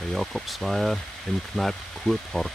der Jakobsweiher im Kneipp Kurpark.